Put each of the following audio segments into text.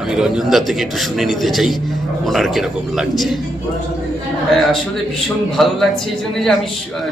আমি রঞ্জনদার থেকে একটু শুনে নিতে চাই ওনার কীরকম লাগছে? হ্যাঁ, আসলে ভীষণ ভালো লাগছে এই জন্য যে আমি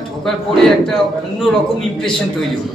ঢোকার পরে একটা অন্যরকম ইমপ্রেশন তৈরি হলো।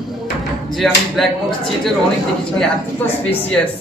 যে আমি ব্ল্যাক বক্স থিয়েটার অনেক দেখেছি এতটা স্পেসিয়াস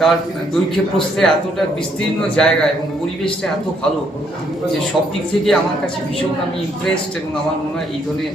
তার দৈর্ঘ্যে প্রস্থে এতটা বিস্তীর্ণ জায়গা এবং পরিবেশটা এত ভালো যে সব দিক থেকে আমার কাছে ভীষণ আমি ইমপ্রেসড এবং আমার মনে হয় এই ধরনের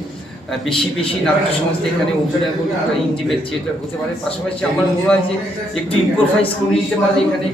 বেশি বেশি নাট্য সংস্থা এখানে অভিনয় করতে পারে ইন্টিমেট থিয়েটার হতে পারে। পাশাপাশি আমার মনে হয় যে একটু ইম্প্রোভাইজ করে নিতে পারে এখানে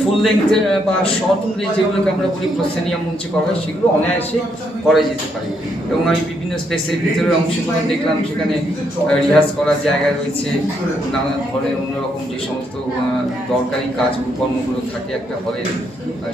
ফুল লেন্থ বা শর্ট যেগুলোকে আমরা বলি প্রসেনিয়াম মঞ্চে করা হয়, সেগুলো অনায়াসে করা যেতে পারে। এবং আমি বিভিন্ন স্পেসের ভিতরে অংশগ্রহণ দেখলাম, সেখানে রিহার্স করার জায়গা রয়েছে। নানা ধরনের অন্যরকম যে সমস্ত দরকারি কাজ কর্মগুলো থাকে একটা হলের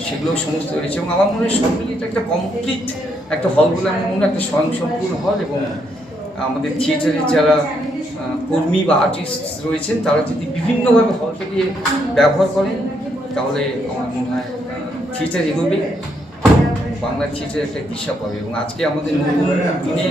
সেগুলো সমস্ত রয়েছে। এবং আমার মনে হয় সব এটা একটা কমপ্লিট একটা হল বলে আমার মনে হয়, একটা স্বয়ংসম্পূর্ণ হল এবং আমাদের থিয়েটারের যারা কর্মী বা আর্টিস্ট রয়েছেন, তারা যদি বিভিন্নভাবে হলটাকে ব্যবহার করেন, তাহলে আমার মনে হয় থিয়েটার এগোবে বাংলা থিয়েটার একটা দিশা পাবে। এবং আজকে আমাদের নতুন দিনে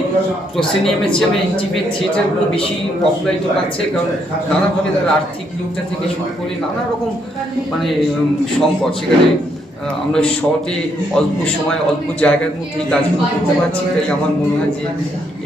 প্রসেনিয়ামের চেয়ে ইন্টিমেট থিয়েটারগুলো বেশি পপুলারিটি পাচ্ছে, কারণ নানাভাবে তার আর্থিক দিকটা থেকে শুরু করে নানা রকম মানে সংকট। সেখানে আমরা শর্টে অল্প সময়, অল্প জায়গার মধ্যে এই কাজগুলো করতে পারছি। তাই আমার মনে হয় যে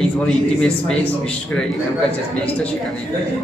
এই ধরনের ইন্টিমেট স্পেস বিশেষ করে এখানকার যে স্পেসটা সেখানে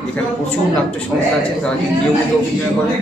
এখানে প্রচুর নাট্য সংস্থা আছে। তারা যদি নিয়মিত অভিনয় করে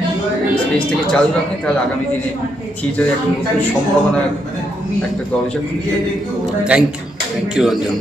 স্পেসটাকে চালু রাখে, তাহলে আগামী দিনে থিয়েটারে একটা নতুন সম্ভাবনার একটা দরজা thank you thank you Ranjan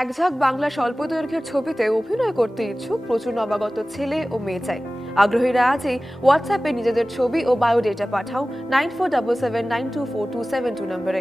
thank এক ঝাঁক বাংলা স্বল্প দৈর্ঘ্যের ছবিতে অভিনয় করতে ইচ্ছুক প্রচুর নবাগত ছেলে ও মেয়ে চাই। আগ্রহীরা আজই হোয়াটসঅ্যাপে নিজেদের ছবি ও বায়োডেটা পাঠাও nine four double seven nine two four two seven two নম্বরে।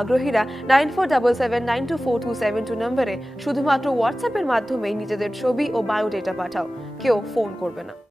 আগ্রহীরা nine four double seven nine two four two seven two নম্বরে শুধুমাত্র হোয়াটসঅ্যাপের মাধ্যমেই নিজেদের ছবি ও বায়োডেটা পাঠাও। কেউ ফোন করবে না।